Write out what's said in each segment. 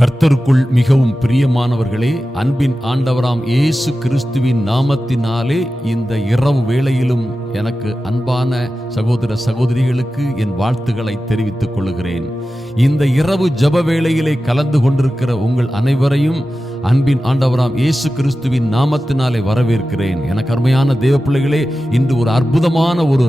கர்த்தருக்குள் மிகவும் பிரியமானவர்களே அன்பின் ஆண்டவராம் இயேசு கிறிஸ்துவின் நாமத்தினாலே இந்த இரவு வேளையிலும் எனக்கு அன்பான சகோதர சகோதரிகளுக்கு என் வாழ்த்துக்களை தெரிவித்துக் கொள்கிறேன். இந்த இரவு ஜப வேளையிலே கலந்து கொண்டிருக்கிற உங்கள் அனைவரையும் அன்பின் ஆண்டவராம் இயேசு கிறிஸ்துவின் நாமத்தினாலே வரவேற்கிறேன். எனக்கு அருமையான தேவ பிள்ளைகளே இன்று ஒரு அற்புதமான ஒரு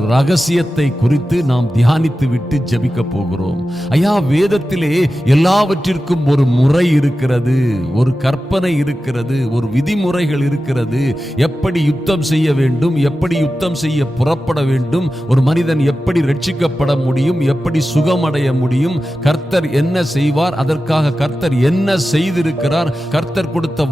ரகசியத்தை குறித்து நாம் தியானித்து விட்டு ஜபிக்க போகிறோம். ஐயா வேதத்திலே எல்லாவற்றிற்கும் ஒரு முறை இருக்கிறது ஒரு கற்பனை இருக்கிறது ஒரு விதிமுறைகள் இருக்கிறது. எப்படி யுத்தம் செய்ய வேண்டும் எப்படி யுத்தம் செய்ய புறப்பட வேண்டும். ஒரு மனிதன் எப்படி ரட்சிக்கப்பட முடியும் எப்படி சுகமடைய முடியும் கர்த்தர் என்ன செய்வார் அதற்காக கர்த்தர் என்ன செய்திருக்கிறார் கர்த்தர் கொடுத்த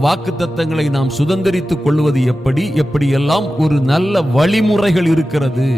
வாக்கு தத்தங்களை நாம் சுதந்திரித்துக் கொள்வது எப்படி எப்படி எல்லாம் ஒரு நல்ல வழிமுறைகள் இருக்கிறது.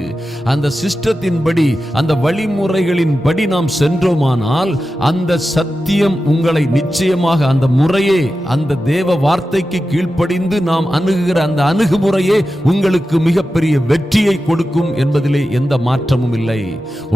அந்த சிஸ்டத்தின்படி அந்த வழிமுறைகளின் படி நாம் சென்றோமானால் அந்த சத்தியம் உங்களை நிச்சயமாக அந்த முறையே அந்த தேவ வார்த்தைக்கு கீழ்ப்படிந்து நாம் அணுகுகிற அந்த அணுகுமுறையே உங்களுக்கு மிகப்பெரிய வெற்றியை கொடுக்கும் என்பதிலே எந்த மாற்றமும் இல்லை.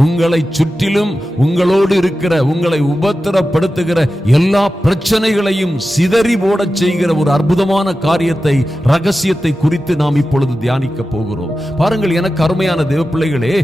உங்களை சுற்றிலும் உங்களோடு இருக்கிற உங்களை உபத்திரப்படுத்துகிற எல்லா பிரச்சனைகளையும் சிதறி போடச் செய்கிற ஒரு அற்புதமான காரியத்தை ரகசியத்தை குறித்து நாம் இப்பொழுது தியானிக்க போகிறோம். பாருங்கள் எனக்கு அருமையான தேவ பிள்ளைகளே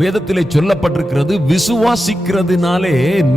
வேதத்திலே சொல்லப்பட்டிருக்கிறது விசுவாசிக்கிறதுனாலே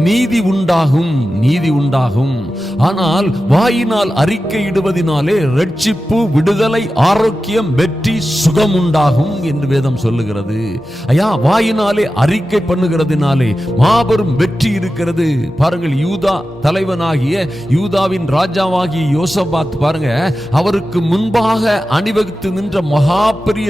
நீதி உண்டாகும் நீதி உண்டாகும். ஆனால் வாயினால் அறிக்கையிடுவதினாலே ரட்சிப்பு விடுதலை ஆரோக்கியம் வெற்றி சுகம் உண்டாகும் என்று வேதம் சொல்லுகிறது. ஐயா வாயினாலே அறிக்கை பண்ணுகிறதுனாலே மாபெரும் வெற்றி இருக்கிறது. பாருங்கள் யூதா தலைவனாகிய யூதாவின் ராஜாவாகிய யோசபாத் பாருங்க அவருக்கு முன்பாக அணிவகுத்து நின்ற மகா பெரிய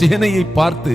சேனையை பார்த்து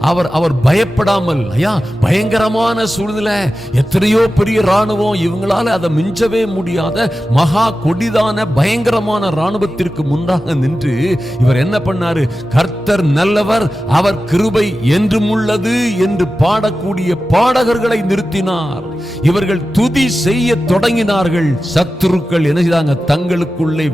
அவர் அவர் பயப்படாமல் ஐயா பயங்கரமான சூழ்நிலை. எத்தனையோ பெரிய ராணுவம் இவங்களால அதை மிஞ்சவே முடியாத மகா கொடிதான பயங்கரமான ராணுவத்திற்கு முன்னாக நின்று இவர் என்ன பண்ணாரு? கர்த்தர் நல்லவர் அவர் கிருபை என்றும் உள்ளது என்று பாடக்கூடிய பாடகர்களை நிறுத்தினார். இவர்கள் துதி செய்ய தொடங்கினார்கள். சத்துருக்கள் என்ன செய்தாங்க? தங்களுக்குள்ளே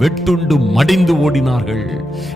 வெட்டுண்டு மடிந்து ஓடினார்கள்.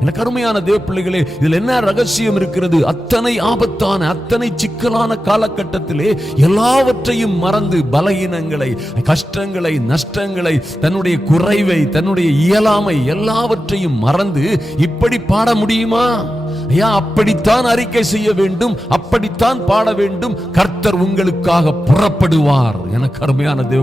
எனக்கு அருமையான தேவ பிள்ளைகளே இதுல என்ன ரகசியம் இருக்கிறது? அத்தனை ஆபத்தான அத்தனை சிக்கலான காலகட்டத்திலே எல்லாவற்றையும் மறந்து பலகீனங்களை கஷ்டங்களை நஷ்டங்களை தன்னுடைய குறைவை தன்னுடைய இயலாமை எல்லாவற்றையும் மறந்து இப்படி பாட முடியுமா? ஐயா அப்படித்தான் அறிக்கை செய்ய வேண்டும் அப்படித்தான் பாட வேண்டும். கர்த்தர் உங்களுக்காக புறப்படுவார். எனக்கு அருமையான தேவ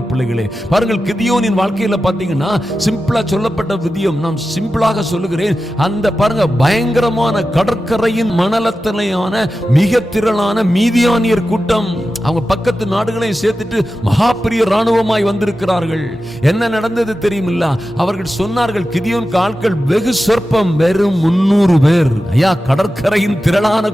பிள்ளைகளே பாருங்கள் கிதியோனின் வாழ்க்கையில பாத்தீங்கன்னா சிம்பிளா சொல்லப்பட்ட விதியம் நான் சிம்பிளாக சொல்லுகிறேன். அந்த பாருங்க பயங்கரமான கடற்கரையின் மணலத்தனையான மிக திரளான மீதியானியர் கூட்டம். அவங்க பக்கத்து நாடுகளையும் சேர்த்துட்டு மகாபிரிய ராணுவமாய் வந்திருக்கிறார்கள். என்ன நடந்தது தெரியுமில்ல? அவர்கள் சொன்னார்கள் கிதியோன் ஆட்கள் வெகு சொற்பம் வெறும் முன்னூறு பேர். ஐயா கடற்கரையின் திரளான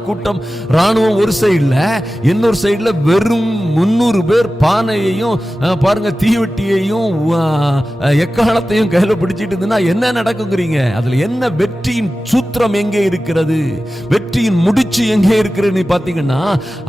கூட்டம் ராணுவம் ஒரு சைடுல இன்னொரு சைடுல வெறும் முன்னூறு பேர் பானையையும் அஹ், பாருங்க தீவெட்டியையும் எக்காலத்தையும் கையில பிடிச்சிட்டு இருந்துன்னா என்ன நடக்குங்கிறீங்க? அதுல என்ன வெற்றியின் சூத்திரம் எங்கே இருக்கிறது? வெற்றியின் முடிச்சு எங்கே இருக்கிறது பார்த்தீங்கன்னா பாத்தீங்கன்னா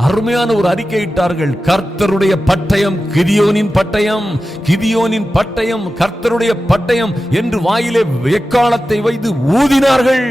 அருமையான ஒரு அறிக்கை இட்டார்கள் கர்த்தருடைய பட்டயம் கிதியோனின் பட்டயம் கிதியோனின் பட்டயம் கர்த்தருடைய பட்டயம் என்று வாயிலே எக்காலத்தை வைத்து ஊதினார்கள்.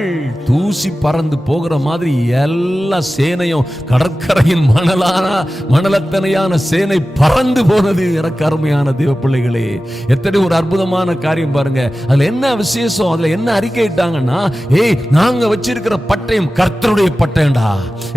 தூசி பறந்து போகிற மாதிரி எல்லா சேனையும் கடற்கரையின் மணலான மணலத்தனையான சேனை பறந்து போனது. எனக்கு அருமையான தேவ பிள்ளைகளே எத்தனை ஒரு அற்புதமான காரியம் பாருங்க. அதுல என்ன விசேஷம் அதுல என்ன அறிக்கை இட்டாங்கன்னா ஏய் நாங்க வச்சிருக்கிற பட்டயம் கர்த்தருடைய பட்டயம்டா.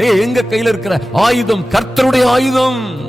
ஏய் எங்க கையில இருக்கிற ஆயுதம் கர்த்தருடைய ஆயுதம். come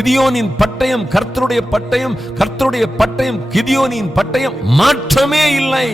கிதியோனின் பட்டயம் கர்த்தருடைய பட்டயம் கர்த்தருடைய பட்டயம் கிதியோனின் பட்டயம் மாற்றமே இல்லை.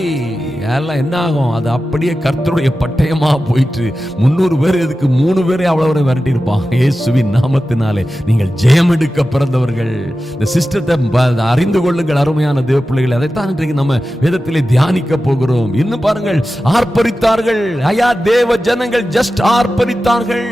எல்லாம் என்ன ஆகும்? அது அப்படியே கர்த்தருடைய பட்டயமா போயிட்டு முந்நூறு பேர் இதுக்கு மூணு பேரே அவ்வளவு விரட்டி இருப்பான் இயேசுவின் நாமத்தினாலே நீங்கள் ஜெயம் எடுக்க பிறந்தவர்கள். இந்த சிஸ்டத்தை அறிந்து கொள்ளுங்கள் அருமையான தேவ பிள்ளைகள் அதைத்தான் இன்றைக்கு நம்ம வேதத்திலே தியானிக்க போகிறோம். இன்னும் பாருங்கள் ஆர்ப்பரித்தார்கள். ஐயா தேவ ஜனங்கள் ஜஸ்ட் ஆர்ப்பரித்தார்கள்.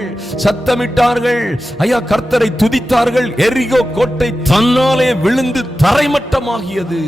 சத்தமிட்டார்கள். ஐயா கர்த்தரை துதித்தார்கள். எரிகோ கோட்டை தன்னாலே விழுந்து தரைமட்டமாகியது.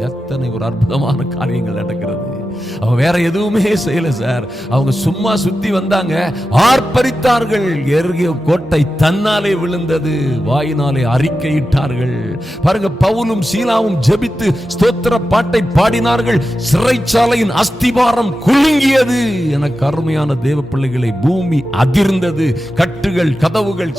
எத்தனை ஒரு அற்புதமான காரியங்கள் நடக்கிறது. அவங்க வேற எதுவுமே செய்யல சார். அவங்க சும்மா சுத்தி வந்தாங்க. ஆர்ப்பரித்தார்கள். எருகிய கோட்டை தன்னாலே விழுந்தது. வாயினாலே அறிக்கையிட்டார்கள். பாருங்க பவுலும் சீலாவும் ஜெபித்து ஸ்தோத்திர பாட்டை பாடினார்கள். சிறைச்சாலையின் அஸ்திவாரம் குலுங்கியது என கருமையான தேவ பிள்ளைகளை பூமி அதிர்ந்தது. கட்டுகள் கதவுகள்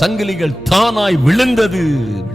சங்கிலிகள் தானாய் விழுந்தது.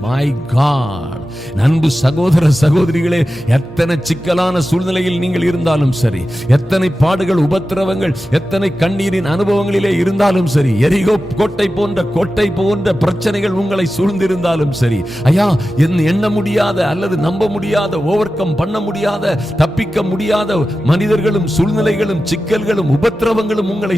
மை காட் நண்பு சகோதர சகோதரிகளே எத்தனை சிக்கலான சூழ்நிலையில் நீங்கள் இருந்தாலும் சரி. எத்தனை பாடுகள் உபத்திரவங்கள் எத்தனை கண்ணீரின் அனுபவங்களிலே இருந்தாலும் சரி எரிகோ கோட்டை போன்ற கோட்டை போன்ற பிரச்சனைகள் உங்களை சூழ்ந்திருந்தாலும் சரி ஐயா என் எண்ண முடியாத அல்லது நம்ப முடியாத ஓவர் கம் பண்ண முடியாத தப்பிக்க முடியாத மனிதர்களும் சூழ்நிலைகளும் சிக்கல்களும் உபத்திரவங்களும் உங்களை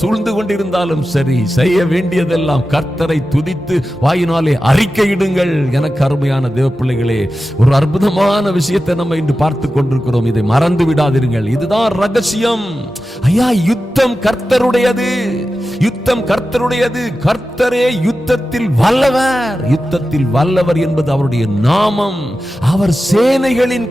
சூழ்ந்து கொண்டிருந்தாலும் சரி செய்ய வேண்டியதெல்லாம் கர்த்தரை துதித்து வாயினாலே அறிக்கையிடுங்கள். எனக்கு அருமையான தேவ பிள்ளைகளே ஒரு அற்புதமான விஷயத்தை நம்ம இன்று பார்த்து கொண்டிருக்கிறோம். இதை மறந்து விடாதீர்கள் இதுதான் ரகசியம். ஐயா யுத்தம் கர்த்தருடையது. யுத்தம் கர்த்தருடையது. கர்த்தரே யுத்தத்தில் வல்லவர். யுத்தத்தில் வல்லவர் என்பது அவருடைய நாமம். அவர் சேனைகளின்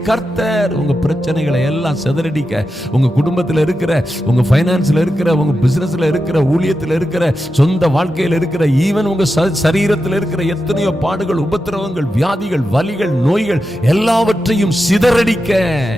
கர்த்தர். உங்க பிரச்சனைகளை எல்லாம் சிதறடிக்க உங்க குடும்பத்தில் இருக்கிற உங்க பைனான்ஸ்ல இருக்கிற உங்க பிசினஸ்ல இருக்கிற ஊழியத்தில் இருக்கிற சொந்த வாழ்க்கையில் இருக்கிற ஈவன் உங்க சரீரத்தில் இருக்கிற எத்தனையோ பாடுகள் உபத்திரவங்கள் வியாதிகள் வலிகள் நோய்கள் எல்லாவற்றையும் சிதறடிக்க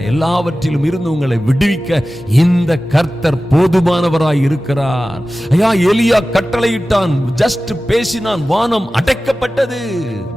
எல்லாவற்றிலும் இருந்து உங்களை விடுவிக்க இந்த கர்த்தர் போதுமானவராய் இருக்கிறார். ஐயா எலியா கட்டளையிட்டான் ஜஸ்ட் பேசினான் வானம் அடைக்கப்பட்டது.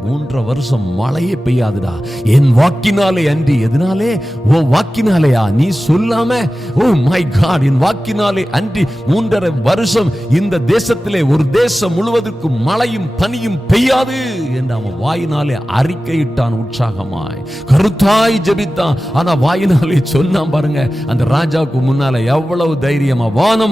மூன்றரை வருஷம் மழையே பெய்யாதுடா. என் வாக்கினாலே அன்றி. எதனாலே? ஓ வாக்கினாலேயா? நீ சொல்லாம ஓ மை காட் என் வாக்கினாலே அன்றி. மூன்றரை வருஷம் இந்த தேசத்திலே ஒரு தேசம் முழுவதற்கும் மழையும் பனியும் பெய்யாது என்று அவன் வாயினாலே அறிக்கையிட்டான் உற்சாகமாய். கருத்தாய் ஜபித்தான். ஆனா வாயினாலே சொன்னான் பாருங்க அந்த ராஜாவுக்கு முன்னால எவ்வளவு தைரியமா. வானம்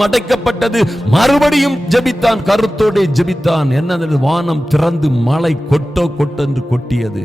அடைக்கப்பட்டது. மறுபடியும் ஜபித்தான் கருத்தோட ஜபித்தான். என்ன வானம் திறந்து மழை கொட்டோ கொட்டென்று கொட்டியது.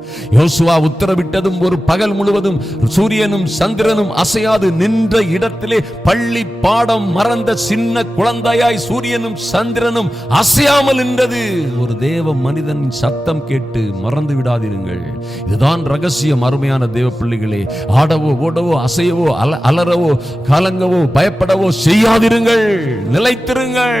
யோசுவா உத்தரவிட்டதும் ஒரு பகல் முழுவதும் சூரியனும் சந்திரனும் அசையாது. நின்ற இடத்திலே பள்ளி பாடம் மறந்த சின்ன குழந்தையாய் சூரியனும் சந்திரனும் அசையாமல் நின்றது. ஒரு தேவ மனிதனின் சத்தம் கேட்டு மறந்து விடாதிருங்கள். இதுதான் ரகசியம் அருமையான தேவ பிள்ளைகளே. ஆடவோ ஓடவோ அசையவோ அல அலறவோ கலங்கவோ பயப்படவோ செய்யாதிருங்கள். நிலைத்திருங்கள்.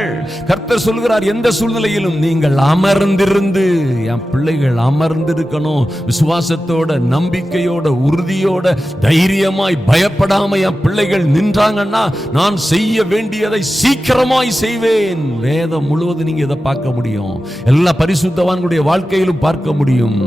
கர்த்தர் சொல்கிறார் எந்த சூழ்நிலையிலும் நீங்கள் அமர்ந்திருந்து என் பிள்ளைகள் அமர்ந்திருக்கணும். விசுவாசத்தோட நம்பிக்கையோட உறுதியோட தைரியமாய் பயப்படாம என் பிள்ளைகள் நின்றாங்கன்னா நான் செய்ய வேண்டியதை சீக்கிரமாய் செய்வேன். வேதம் முழுவதும் நீங்க இதை பார்க்க முடியும். எல்லா பரிசுத்தவான்களுடைய வாழ்க்கையிலும் பார்க்க முடியும்.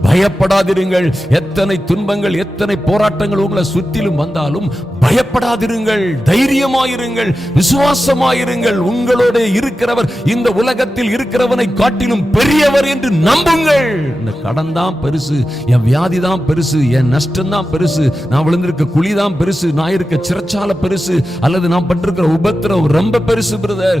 பயப்படாதிருங்கள். எத்தனை துன்பங்கள் எத்தனை போராட்டங்கள் உங்களை சுற்றிலும் வந்தாலும் பயப்படாதிருங்கள். தைரியமாயிருங்கள். விசுவாசமாயிருங்கள். உங்களோட இருக்கிறவர் இந்த உலகத்தில் இருக்கிறவனை காட்டிலும் பெரியவர் என்று நம்புங்கள். இந்த கடன் தான் பெருசு என் வியாதி தான் பெருசு என் நஷ்டம் தான் பெருசு நான் விழுந்திருக்க குழி தான் பெருசு நான் இருக்க சிறச்சால பெருசு அல்லது நான் பட்டிருக்கிற உபத்திரம் ரொம்ப பெருசு பிரதர்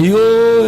ஐயோ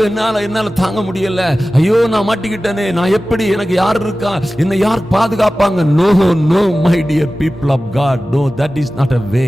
என்னால என்னால தாங்க முடியல. ஐயோ நான் மாட்டிக்கிட்டேனே நான் எப்படி எனக்கு யார் இருக்கா? என்னை யார் பாதுகாப்பாங்க? No no my dear people of God no that is not a way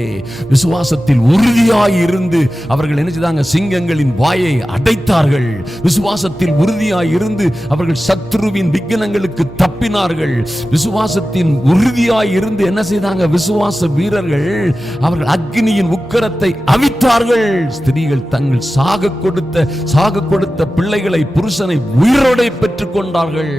விசுவாசத்தில் உறுதியாய் இருந்து அவர்கள் என்ன செய்தாங்க? சிங்கங்களின் வாயை அடைத்தார்கள். விசுவாசத்தில் உறுதியாய் இருந்து அவர்கள் சத்ருவின் விக்னங்களுக்கு தப்பினார்கள். விசுவாசத்தின் உறுதியாய் இருந்து என்ன செய்தாங்க? விசுவாச வீரர்கள் அவர்கள் அக்னியின் உக்கரத்தை அவித்தார்கள். ஸ்திரீகள் தங்கள் சாக கொடுத்த சாக கொடுத்த பிள்ளைகளை புருஷனை உயிரோடை பெற்றுக் கொண்டார்கள்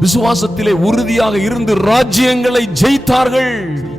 விசுவாசத்திலே உறுதியாக இருந்து ராஜ்யங்களை ஜெயித்தார்கள்.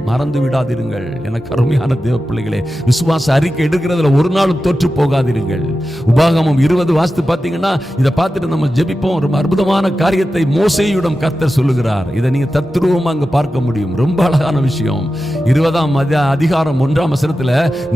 மறந்து விடாதிருங்கள். எனக்கு அருமையான தேவ பிள்ளைகளே விசுவாச அறிக்கை எடுக்கிறதுல ஒரு நாளும் தோற்று போகாதிருங்கள். உபாகமம் இருபது வாசத்து பார்த்தீங்கன்னா இதை பார்த்துட்டு நம்ம ஜெபிப்போம். ரொம்ப அற்புதமான காரியத்தை மோசையுடன் கர்த்தர் சொல்லுகிறார். இதை நீங்க தத்ரூபமா அங்க பார்க்க முடியும். ரொம்ப அழகான விஷயம். இருபதாம் அதிகாரம் ஒன்றாம் வசனத்துல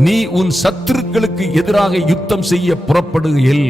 நீ உன் சத்துருக்களுக்கு எதிராக யுத்தம் செய்ய புறப்படுகையில்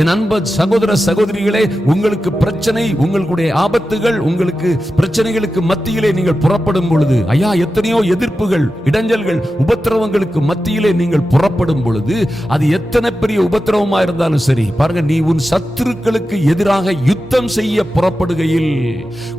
என் அன்ப சகோதர சகோதரிகளே உங்களுக்கு பிரச்சனை உங்களுடைய ஆபத்துகள் உங்களுக்கு பிரச்சனைகளுக்கு மத்தியிலே நீங்கள் புறப்படும் பொழுது ஐயா எத்தனையோ எதிர்ப்புகள் இடைஞ்சல்கள் உபத்திரவங்களுக்கு மத்தியிலே நீங்கள் புறப்படும் பொழுது அது எத்தனை பெரிய உபத்திரவமா இருந்தாலும் சரி பாருங்க நீ உன் சத்துருக்களுக்கு எதிராக யுத்தம் செய்ய புறப்படுகையில்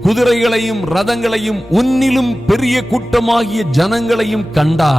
குதிரைகளையும் ரதங்களையும் உன்னிலும் பெரிய கூட்டமாகிய ஜனங்களையும் கண்டா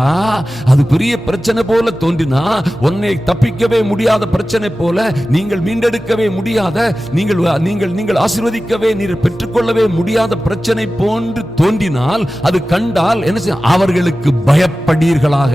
அது பெரிய பிரச்சனை போல தோன்றினா உன்னை தப்பிக்கவே முடியாத பிரச்சனை போல நீங்கள் மீண்டெடுக்கவே முடியாத நீங்கள் நீங்கள் நீங்கள் ஆசீர்வதிக்கவே நீர் பெற்றுக்கொள்ளவே முடியாத பிரச்சனை போன்று தோன்றினால் அது கண்டால் என்ன செய்ய அவர்களுக்கு பயப்படீர்களாக.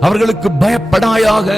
அவர்களுக்கு பயப்படாயாக.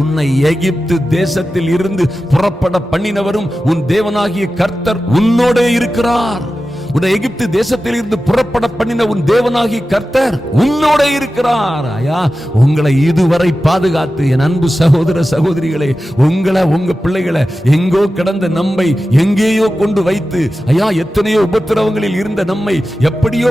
உன்னை எகிப்து தேசத்தில் இருந்து புறப்பட பண்ணினவரும் உன் தேவனாகிய கர்த்தர் உன்னோட இருக்கிறார். உன்னை எகிப்து தேசத்தில் இருந்து புறப்பட பண்ணின உன் தேவனாகி கர்த்தர் உன்னோட இருக்கிறார். ஐயா உங்களை இதுவரை பாதுகாத்து என் அன்பு சகோதர சகோதரிகளே உங்களை உங்க பிள்ளைகளை எங்கோ கிடந்த நம்மை எங்கேயோ கொண்டு வைத்து ஐயா எத்தனையோ உபத்திரவங்களில் இருந்த நம்மை எப்படியோ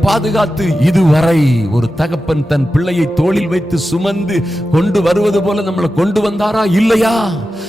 பாதுகாத்து இதுவரை ஒரு தகப்பன் தன் பிள்ளையை தோளில் வைத்து சுமந்து கொண்டு வருவது போல நம்மளை கொண்டு வந்தாரா இல்லையா?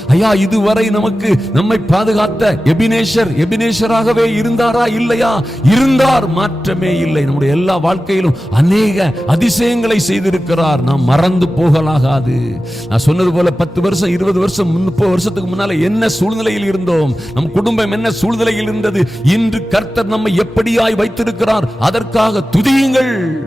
ஐயா இதுவரை நமக்கு நம்மை பாதுகாத்த எபினேஷர் எபினேஷராகவே இருந்தாரா இல்லையா? இருந்தார் மாற்றமே இல்லை. நம்முடைய எல்லா வாழ்க்கையிலும் அநேக அதிசயங்களை செய்திருக்கிறார். நாம் மறந்து போகலாகாது. நான் சொன்னது போல பத்து வருஷம் இருபது வருஷம் முப்பது வருஷத்துக்கு முன்னால என்ன சூழ்நிலையில் இருந்தோம்? நம் குடும்பம் என்ன சூழ்நிலையில் இருந்தது? இன்று கர்த்தர் நம்மை எப்படியாய் வைத்திருக்கிறார்? அதற்காக துதியுங்கள்.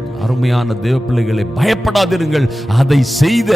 அருமையான தேவ பிள்ளைகளை பயப்படாதிருங்கள். அதை செய்த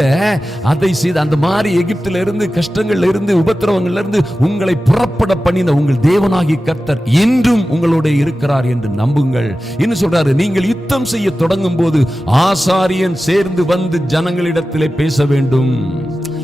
அதை செய்த அந்த மாதிரி எகிப்தில இருந்து கஷ்டங்கள்ல இருந்து உபத்திரவங்கள்ல இருந்து உங்களை புறப்பட பண்ணின உங்கள் தேவனாகி கர்த்தர் என்றும் உங்களோட இருக்கிறார் என்று நம்புங்கள். என்ன சொல்றாரு? நீங்கள் யுத்தம் செய்ய தொடங்கும் போது ஆசாரியன் சேர்ந்து வந்து ஜனங்களிடத்திலே பேச வேண்டும்.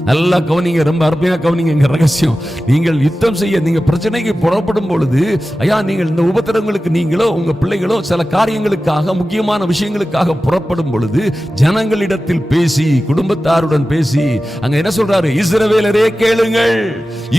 நல்லா கவனிங்க ரொம்ப அருமையா கவனிங்க எங்க ரகசியம். நீங்கள் யுத்தம் செய்ய நீங்க பிரச்சனைக்கு புறப்படும் பொழுது ஐயா நீங்கள் இந்த உபத்திரங்களுக்கு நீங்களோ உங்க பிள்ளைகளோ சில காரியங்களுக்காக முக்கியமான விஷயங்களுக்காக புறப்படும் பொழுது ஜனங்களிடத்தில் பேசி குடும்பத்தாருடன் பேசி அங்க என்ன சொல்றாரு? இஸ்ரவேலரே கேளுங்கள்.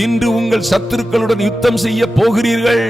இன்று உங்கள் சத்துருக்களுடன் யுத்தம் செய்ய போகிறீர்கள்.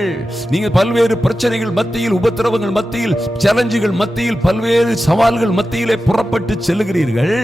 நீங்க பல்வேறு பிரச்சனைகள் மத்தியில் உபத்திரவங்கள் மத்தியில் சேலஞ்சுகள் மத்தியில் பல்வேறு சவால்கள் மத்தியிலே புறப்பட்டு செல்கிறீர்கள்.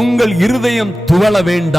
உங்கள் இருதயம் துவள வேண்டாம்.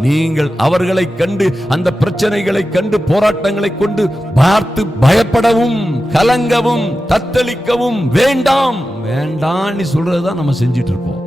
நீங்கள் அவர்களை கண்டு அந்த பிரச்சனைகளை கண்டு போராட்டங்களை கொண்டு பார்த்து பயப்படவும் கலங்கவும் தத்தளிக்கவும் வேண்டாம். வேண்டாம்னு சொல்றதுதான் நம்ம செஞ்சிட்டு இருப்போம்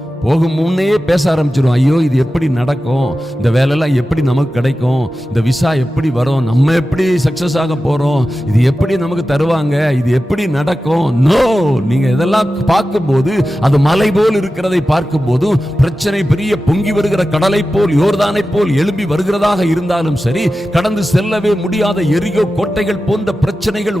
போகும் முன்னே பேச ஆரம்பிச்சிடும் ஐயோ இது எப்படி நடக்கும்? இந்த வேலையெல்லாம் எப்படி நமக்கு கிடைக்கும்? இந்த விசா எப்படி வரும்? நம்ம எப்படி சக்சஸ் ஆக போறோம்? இது எப்படி நமக்கு தருவாங்க? இது எப்படி நடக்கும்? நோ நீங்க இதெல்லாம் பார்க்கும்போது அது மலை போல் இருக்கிறதை பார்க்கும் போதும் பிரச்சனை பெரிய பொங்கி வருகிற கடலை போல் யோர்தானை போல் எழும்பி வருகிறதாக இருந்தாலும் சரி கடந்து செல்லவே முடியாத எரியோ கோட்டைகள் போன்ற பிரச்சனைகள்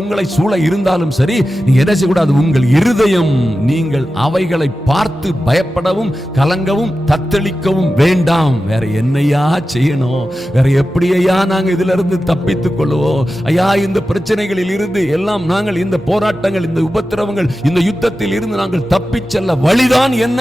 உங்களை சூழ இருந்தாலும் சரி நீங்க என்ன செய்யக்கூடாது? உங்கள் இருதயம் நீங்கள் அவைகளை பார்த்து பயப்படவும் கலங்கவும் தத்தளிக்கவும் வேண்டாம். வேற என்னையா செய்யணும்? வேற எப்படியா நாங்க இதுல இருந்து தப்பித்துக் கொள்வோம்? ஐயா இந்த பிரச்சனைகளில் இருந்து எல்லாம் நாங்கள் இந்த போராட்டங்கள் இந்த உபத்திரவங்கள் இந்த யுத்தத்தில் இருந்து நாங்கள் தப்பிச் செல்ல வழிதான் என்ன?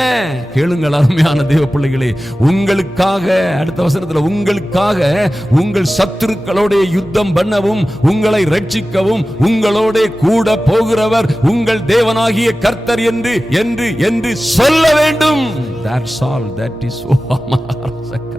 கேளுங்கள் அருமையான தெய்வ பிள்ளைகளே உங்களுக்காக அடுத்த வசனத்துல உங்களுக்காக உங்கள் சத்துருக்களோட யுத்தம் பண்ணவும் உங்களை ரட்சிக்கவும் உங்களோட கூட போகிறவர் உங்கள் தேவனாகிய கர்த்தர் என்று என்று என்று சொல்ல வேண்டும். That's all. That is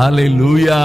ஆலை லூயா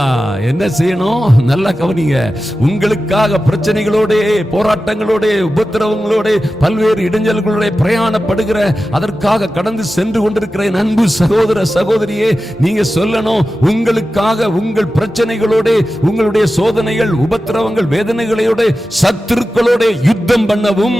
என்ன செய்யணும்? நல்லா கவனிங்க. உங்களுக்காக பிரச்சனைகளோட போராட்டங்களோட உபத்திரவங்களோட பல்வேறு இடைஞ்சல்களோட பிரயாணப்படுகிற அதற்காக கடந்து சென்று கொண்டிருக்கிற அன்பு சகோதர சகோதரியே நீங்க சொல்லணும். உங்களுக்காக உங்கள் பிரச்சனைகளோட உங்களுடைய சோதனைகள் உபத்திரவங்கள் வேதனைகளோட சத்துருக்களோட யுத்தம் பண்ணவும்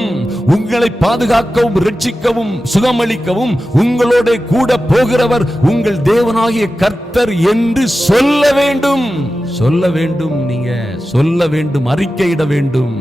உங்களை பாதுகாக்கவும் ரட்சிக்கவும் சுகமளிக்கவும் உங்களோட கூட போகிறவர் உங்கள் தேவனாகிய கர்த்தர் என்று சொல்ல வேண்டும். சொல்ல வேண்டும் நீங்க சொல்ல வேண்டும் அறிக்கையிட வேண்டும்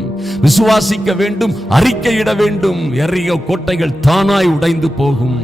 விசுவாசிக்க வேண்டும் அறிக்கையிட வேண்டும். எறிய கோட்டைகள் தானாய் உடைந்து போகும்.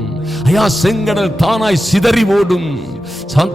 ஐயா செங்கடல் தானாய் சிதறி ஓடும்.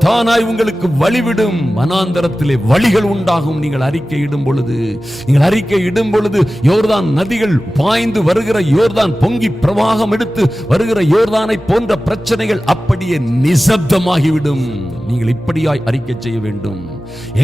தானாய் உங்களுக்கு வழிவிடும். வனாந்தரத்திலே வழிகள் உண்டாகும் நீங்கள் அறிக்கையிடும் பொழுது. நீங்கள் அறிக்கை இடும் பொழுது யோர்தான் நதிகள் பாய்ந்து வருகிற யோர்தான் பொங்கி பிரவாகம் எடுத்து வருகிற யோர்தானை போன்ற பிரச்சனைகள் அப்படியே நிசப்தமாகிவிடும். நீங்கள் இப்படியாய் அறிக்கை செய்ய வேண்டும்.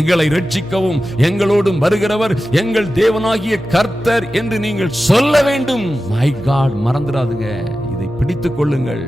எங்களை ரட்சிக்கவும் எங்களோடும் வருகிறவர் எங்கள் தேவனாகிய கர்த்தர் என்று நீங்கள் சொல்ல வேண்டும். மை காட் மறந்துடாதுங்க. இதை பிடித்துக் கொள்ளுங்கள்.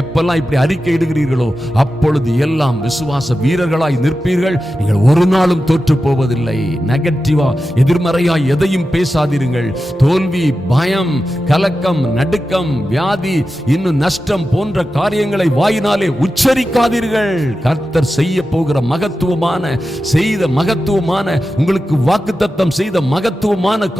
எப்பெல்லாம் இப்படி அறிக்கை இடுகிறீர்களோ அப்பொழுது எல்லாம் விசுவாச வீரர்களாய் நிற்பீர்கள். நீங்கள் ஒரு நாளும் தோற்று போவதில்லை. நெகட்டிவா எதிர்மறையா எதையும் பேசாதிருங்கள். தோல்வி பயம் கலக்கம் நடுக்கம் வியாதி இன்னும் நஷ்டம் போன்ற காரியங்களை வாயினாலே உச்சரிக்காதீர்கள். கர்த்தர் செய்ய போகிற மகத்துவமான செய்த மகத்துவமான உங்களுக்கு வாக்குத்தத்தம் செய்த மகத்துவமான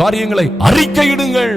காரியங்களை அறிக்கையிடுங்கள்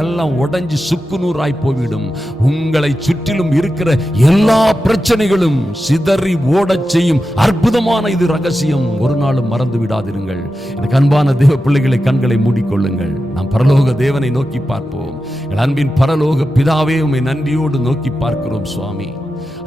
எல்லாம் உடைஞ்சு சுக்குநூறாய் போய்விடும். உங்களை சுற்றிலும் இருக்கிற எல்லா பிரச்சனைகளும் சிதறி ஓடச் செய்யும் அற்புதமான இது ரகசியம். ஒரு நாளும் மறந்து விடாதிருங்கள். எனக்கு அன்பான தேவ பிள்ளைகளை கண்களை மூடிக்கொள்ளுங்கள். நாம் பரலோக தேவனை நோக்கி பார்ப்போம். என் அன்பின் பரலோக பிதாவே உம்மை நன்றியோடு நோக்கி பார்க்கிறோம் சுவாமி.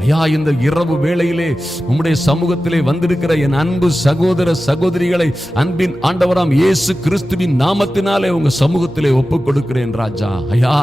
ஐயா இந்த இரவு வேளையிலே உம்முடைய சமூகத்திலே வந்திருக்கிற என் அன்பு சகோதர சகோதரிகளை அன்பின் ஆண்டவராம் இயேசு கிறிஸ்துவின் நாமத்தினாலே உங்க சமூகத்திலே ஒப்புக் கொடுக்கிறேன் ராஜா. ஐயா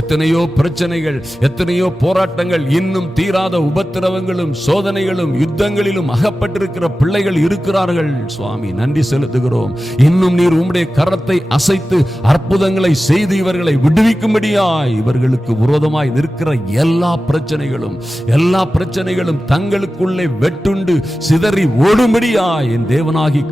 எத்தனையோ பிரச்சனைகள் எத்தனையோ போராட்டங்கள் இன்னும் தீராத உபத்திரவங்களும் சோதனைகளும் யுத்தங்களிலும் அகப்பட்டிருக்கிற பிள்ளைகள் இருக்கிறார்கள். சுவாமி நன்றி செலுத்துகிறோம். இன்னும் நீர் உம்முடைய கரத்தை அசைத்து அற்புதங்களை செய்து இவர்களை விடுவிக்கும்படியாய் இவர்களுக்கு விரோதமாய் நிற்கிற எல்லா பிரச்சனைகளும் எல்லா எல்லா பிரச்சனைகளும் தங்களுக்குள்ளே வெட்டுண்டு சிதறி ஓடும்படியா என் தேவனாகி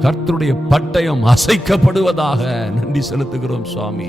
கர்த்தருடைய பட்டயம் அசைக்கப்படுவதாக நன்றி செலுத்துகிறோம் சுவாமி.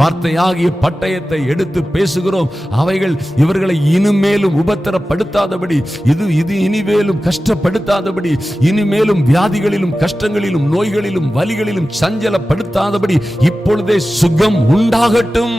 வார்த்தையாகிய பட்டயத்தை எடுத்து பேசுகிறோம். அவைகள் இவர்களை இனிமேலும் உபத்திரப்படுத்தாதபடி இது இது இனிமேலும் கஷ்டப்படுத்தாதபடி இனிமேலும் வியாதிகளிலும் கஷ்டங்களிலும் நோய்களிலும் வலிகளிலும் சஞ்சலப்படுத்தாதபடி இப்பொழுதே சுகம் உண்டாகட்டும்.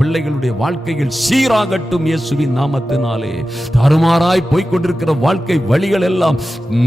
பிள்ளைகளுடைய வாழ்க்கைகள் சீராகட்டும் இயேசுவின் நாமத்தினாலே. தாறுமாறாய் போய்க் கொண்டிருக்கிற வாழ்க்கை வழிகள் எல்லாம்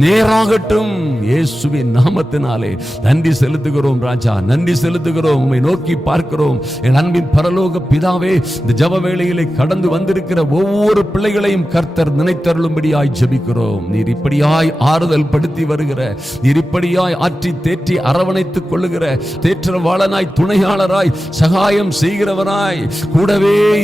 நேராகட்டும் இயேசுவின் நாமத்தினாலே. நன்றி செலுத்துகிறோம் ராஜா நன்றி செலுத்துகிறோம். உம்மை நோக்கி பார்க்கிறோம். என் அன்பின் பரலோக பிதாவே இந்த ஜப வேளையிலே கடந்து வந்திருக்கிற ஒவ்வொரு பிள்ளைகளையும் கர்த்தர் நினைத்தருளும்படியாய் ஜெபிக்கிறோம். நீர் இப்படியாய் ஆறுதல் படுத்தி வருகிற நீர் இப்படியாய் ஆற்றி தேற்றி அரவணைத்துக் கொள்ளுகிற தேற்றவாளனாய் துணையாளராய் சகாயம் செய்கிறவராய் கூடவே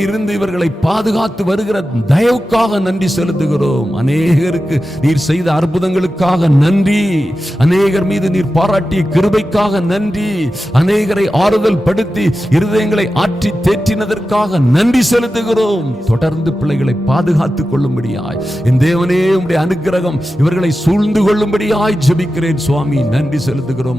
இருந்து இவர்களை பாதுகாத்து வருகிற தயவுக்காக நன்றி செலுத்துகிறோம். அநேகருக்கு நீர் செய்த அற்புதங்களுக்காக நன்றி. அநேகர் மீது நீர் பாராட்டிய கிருபைக்காக நன்றி. அநேகரை ஆறுதல் படுத்தி இருதயங்களை ஆற்றி தேற்றினதற்காக நன்றி செலுத்துகிறோம். தொடர்ந்து பிள்ளைகளை பாதுகாத்துக் கொள்ளும்படியாய். என் தேவனே உடைய அனுக்கிரகம் இவர்களை சூழ்ந்து கொள்ளும்படியாய் ஜெபிக்கிறேன் சுவாமி. நன்றி செலுத்துகிறோம்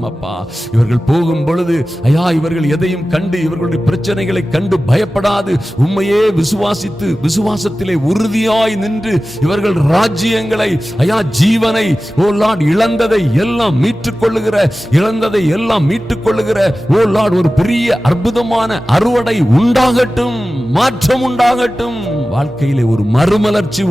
அப்பா. இவர்கள் போகும் பொழுது ஐயா இவர்கள் எதையும் கண்டு இவர்களுடைய பிரச்சனைகளை கண்டு பயப்படாது உண்மையே விசுவாசித்து விசுவாசத்திலே உறுதியாய் நின்று இவர்கள் ராஜ்யங்களை ஐயா ஜீவனை ஓ லார்ட் இழந்ததை எல்லாம் மீட்டுக் கொள்ளுகிற இழந்ததை எல்லாம் மீட்டுக் கொள்ளுகிற ஓ லார்ட் ஒரு பெரிய அற்புதமான அறுவடை உண்டாகட்டும் மாற்றம் உண்டாகட்டும். வாழ்க்கையிலே ஒரு மறுமலர்ச்சி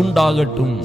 உண்டாகட்டும்.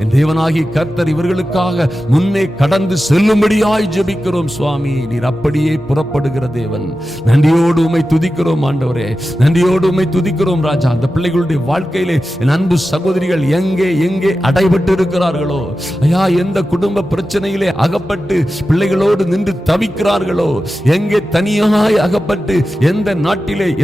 என் தேவனாகி கர்த்தர் இவர்களுக்காக முன்னே கடந்து செல்லும்படியாய் ஜெபிக்கிறோம் சுவாமி. நீர் அப்படியே புறப்படுகிற தேவன். நன்றியோடு உமை துதிக்கிறோம் ஆண்டவரே. நன்றியோடு உமை துதிக்கிறோம் ராஜா. அந்த பிள்ளைகளுடைய வாழ்க்கையிலே என் அன்பு சகோதரிகள் எங்கே எங்கே அடைபட்டு இருக்கிறார்களோ ஐயா எந்த குடும்ப பிரச்சனையிலே அகப்பட்டு பிள்ளைகளோடு நின்று தவிக்கிறார்களோ. எங்கே தனியாய் அகப்பட்டு எந்த நாட்டிலே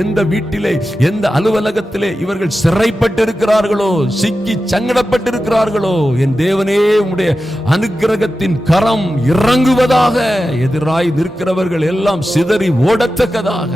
எந்த வீட்டிலே எந்த அலுவலகத்திலே இவர்கள் சிறைப்பட்டு இருக்கிறார்களோ சிக்கி சங்கடப்பட்டு இருக்கிறார்களோ என் தேவனே உடைய அனுக்கிரகத்தின் கரம் இறங்குவதாக எதிராய் நிற்கிறவர்கள் எல்லாம் சிதறி ஓடத்தக்கதாக.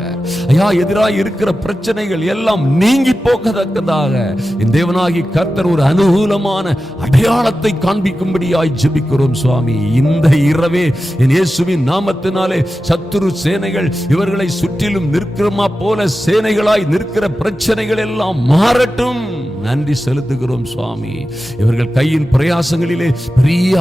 ஐயா எதிராய் இருக்கிற பிரச்சனைகள் எல்லாம் நீங்கி போக்கத்தக்கதாக என் தேவனாகி கர்த்தர் ஒரு அனுகூலமான அடையாளத்தை காண்பிக்கும்படியாய் ஜெபிக்கிறோம் சுவாமி. இந்த இரவே என் இயேசுவின் நாமத்தினாலே சத்துரு சேனைகள் இவர்களை சுற்றிலும் நிற்கிறமா போல சேனைகளாய் நிற்கிற பிரச்சனைகள் எல்லாம் மாறட்டும். நன்றி செலுத்துகிறோம் சுவாமி. இவர்கள் கையின் பிரயாசங்களிலே பெரிய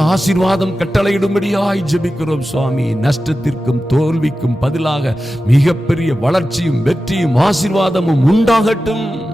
ஆசீர்வாதம் கட்டளையிடும்படியாய் ஜபிக்கிறோம் சுவாமி. நஷ்டத்திற்கும் தோல்விக்கும் பதிலாக மிகப்பெரிய வளர்ச்சியும் வெற்றியும் ஆசீர்வாதமும் உண்டாகட்டும்.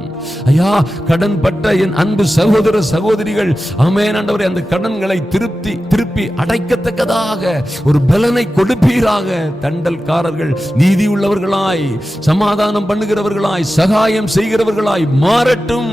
ஐயா கடன் பட்ட என் அன்பு சகோதர சகோதரிகள் ஆமென் ஆண்டவரே அந்த கடன்களை திருப்தி திருப்பி அடைக்கத்தக்கதாக ஒரு பலனை கொடுப்பீராக. தண்டல்காரர்கள் நீதி உள்ளவர்களாய் சமாதானம் பண்ணுகிறவர்களாய் சகாயம் செய்கிறவர்களாய் மாறட்டும்.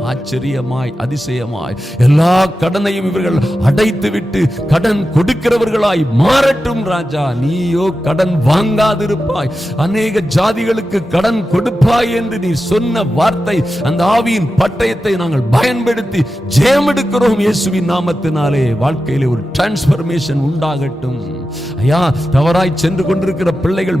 ஆச்சரியமாய் அதிசயமாய் எல்லா கடனையும் இவர்கள் அடைத்து விட்டு கடன் கொடுக்கிறவர்களாய் மாறட்டும் ராஜா. நீயோ கடன் வாங்காதிருப்பாய். அநேக ஜாதிகளுக்கு கடன் கொடுப்பாய் என்று நீ சொன்ன வார்த்தை அந்த ஆவியின் பட்டயத்தை நாங்கள் பயன்படுத்தி ஜெயம் எடுக்கிறோம் இயேசுவின் நாமத்தினாலே. வாழ்க்கையிலே ஒரு டிரான்ஸ்பர்மேஷன் உண்டாகட்டும். ஐயா தவறாய் சென்று கொண்டிருக்கிற பிள்ளைகள்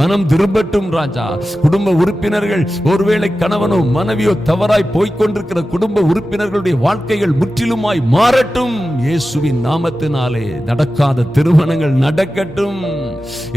மனம் திரும்பட்டும் ராஜா. குடும்ப உறுப்பினர்கள் ஒருவேளை கணவனோ மனைவியோ தவறாய் போய்க் கொண்டிருக்கிற குடும்ப உறுப்பினர்களுடைய வாழ்க்கைகள் முற்றிலுமாய் மாறட்டும். இயேசுவின் நாமத்தினாலே நடக்காத திருமணங்கள் நடக்கட்டும்.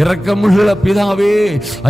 இரக்கமுள்ள பிதாவே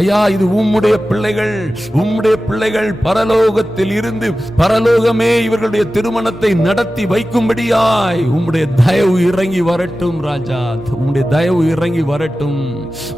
ஐயா இது உம்முடைய பிள்ளைகள் உம்முடைய பிள்ளைகள் பரலோகத்தில் இருந்து பரலோகமே இவர்களுடைய திருமணத்தை நடத்தி வைக்கும்படியாய் உம்முடைய தயவு இறங்கி வரட்டும் ராஜா. உம்முடைய தயவு இறங்கி இறங்கி வரட்டும்.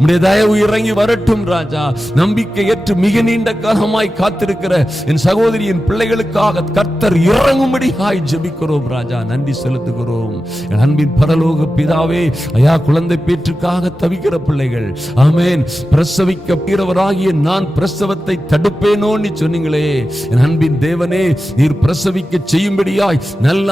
உடைய தயவு இறங்கி வரட்டும் ராஜா. நம்பிக்கையற்று மிக நீண்ட காலமாய் காத்திருக்கிற என் சகோதரியின் பிள்ளைகளுக்காக கர்த்தர் இறங்கும்படியாய் ஜெபிக்கிறோம் ராஜா. நன்றி செலுத்துகிறோம். என் அன்பின் பரலோக பிதாவே ஐயா குழந்தை பேற்றுக்காக தவிக்கிற பிள்ளைகள். ஆமேன். பிரசவிக்க பீரவராகிய நான் பிரசவத்தை தடுப்பேனோன்னு சொன்னீங்களே. என் அன்பின் தேவனே நீர் பிரசவிக்க செய்யும்படியாய் நல்ல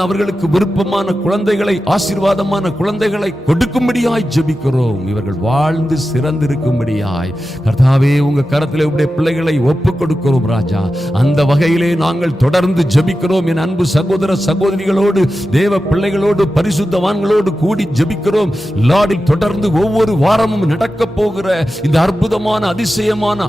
அவர்களுக்கு விருப்பமான குழந்தைகளை ஆசீர்வாதமான குழந்தைகளை கொடுக்கும்படியாய் ஜெபிக்கிறோம். இவர்கள் வாழ்ந்து சிறந்திருக்கும்படியாய். கர்த்தாவே உங்க கரத்தில் உடைய பிள்ளைகளை ஒப்பு கொடுக்கிறோம் ராஜா. அந்த வகையிலே நாங்கள் தொடர்ந்து ஜபிக்கிறோம். என் அன்பு சகோதர சகோதரிகளோடு தேவ பிள்ளைகளோடு பரிசுத்தவான்களோடு கூடி ஜபிக்கிறோம். லாடில் தொடர்ந்து ஒவ்வொரு வாரமும் நடக்க போகிற இந்த அற்புதமான அதிசயமான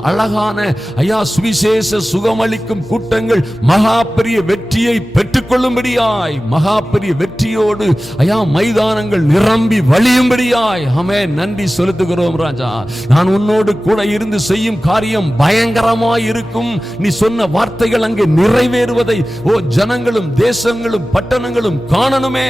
அழகான ஐயா சுவிசேஷ சுகமளிக்கும் கூட்டங்கள் மகா பெரிய வெற்றியை பெற்றுக்கொள்ளும்படியாய். மகா பெரிய வெற்றியோடு ஐயா மைதானங்கள் நிரம்பி வழியும்படியாய். அமே நன்றி செலுத்துகிறோம் ராஜா. நான் உன்னோடு கூட இருந்து செய்யும் காரியம் பயங்கரமாய் இருக்கும். நீ சொன்ன வார்த்தைகள் அங்கே நிறைவேறுவதை ஓ ஜனங்களும் தேசங்களும் பட்டணங்களும் காணணுமே.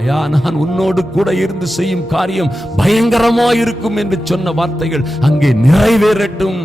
ஐயா நான் உன்னோடு கூட இருந்து செய்யும் காரியம் பயங்கரமாய் இருக்கும் என்று சொன்ன வார்த்தைகள் அங்கே நிறைவேறட்டும்.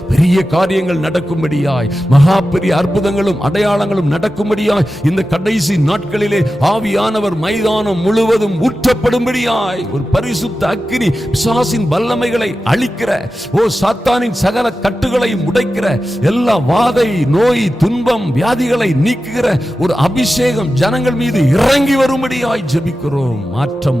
பெரிய காரியங்கள் நடக்கும்படியாய் மகா பெரிய அற்புதங்களும் அடையாளங்களும் நடக்கும்படியாய் இந்த கடைசி நாட்களிலே ஆவியானவர் மைதானம் முழுவதும் ஊற்றப்படும்படியாய் ஒரு பரிசுத்த அக்கினி பிசாசின் வல்லமைகளை அழிக்கிற ஓ சாத்தானின் சகல கட்டுகளையும் உடைக்கிற எல்லா வாதை நோய் துன்பம் வியாதிகளை நீக்குகிற ஒரு அபிஷேகம் ஜனங்கள் மீது இறங்கி வரும்படியாய் ஜெபிக்கிறோம். மாற்றம்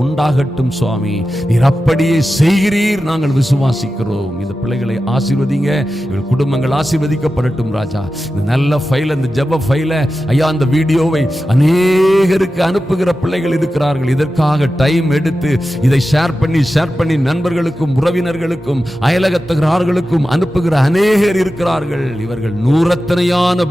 உண்டாகட்டும் சுவாமி. நீர் அப்படியே செய்கிறீர் நாங்கள் விசுவாசிக்கிறோம். இந்த பிள்ளைகளை ஆசீர்வதிங்க. இவள் குடும்பங்கள் ஆசீர்வதிக்கப்படட்டும் ராஜா. இந்த நல்ல ஃபைல் இந்த ஜெப ஃபைல ஐயா அந்த வீடியோவை அநேகருக்கு அனுப்புகிற பிள்ளைகள் இருக்கிறார்கள். இதற்காக டைம் எடுத்து இதை ஷேர் பண்ணி ஷேர் பண்ணி நண்பர்களுக்கும் உறவினர்களுக்கும் அயலகத்தகரார்களுக்கும் அனுப்புகிற அநேகர் இருக்கிறார்கள். இவர்கள் நூறத்தனையான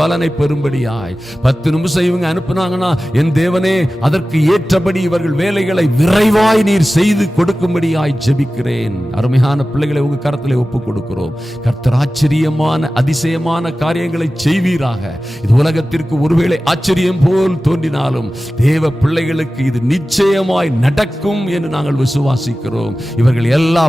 பலனை பெறும்படியாய். பத்து நிமிஷம் இவங்க அனுப்புனாங்கன்னா என் தேவனே அதற்கு ஏற்றபடி இவர்கள் வேலைகளை விரைவாய் நீர் செய்து கொடுக்கும்படியாய் ஜெபிக்கிறேன். அருமையான பிள்ளைகளை உங்க கரத்தில் ஒப்பு கொடுக்கிறோம். கர்த்தர் ஆச்சரியமான அதிசயமான காரியங்களை செய்வீராக. இது உலகத்திற்கு ஒருவேளை ஆச்சரியம் போல் தோன்றினாலும் தேவ பிள்ளைகளுக்கு இது நிச்சயமாய் நடக்கும் என்று நாங்கள் விசுவாசிக்கிறோம். இவர்கள் எல்லா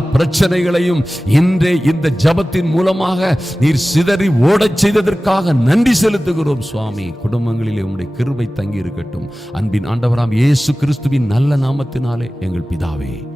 பிரச்சனைகளையும் இன்றே இந்த ஜபத்தின் மூலமாக நீர் சிதறி ஓடச் செய்ததற்காக நன்றி செலுத்துகிறோம் சுவாமி. குடும்பங்களிலே உங்களுடைய கிருபை தங்கி இருக்கட்டும். அன்பின் ஆண்டவராம் இயேசு கிறிஸ்துவின் நல்ல நாமத்தினாலே எங்கள் பிதாவே.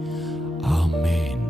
ஆமேன்.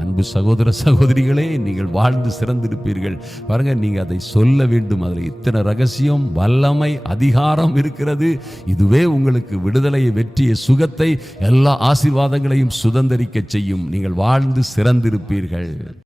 அன்பு சகோதர சகோதரிகளே நீங்கள் வாழ்ந்து சிறந்திருப்பீர்கள். பாருங்க நீங்க அதை சொல்ல வேண்டும். அதில் இத்தனை ரகசியம் வல்லமை அதிகாரம் இருக்கிறது. இதுவே உங்களுக்கு விடுதலையை வெற்றிய சுகத்தை எல்லா ஆசீர்வாதங்களையும் சுதந்திரிக்க செய்யும். நீங்கள் வாழ்ந்து சிறந்திருப்பீர்கள்.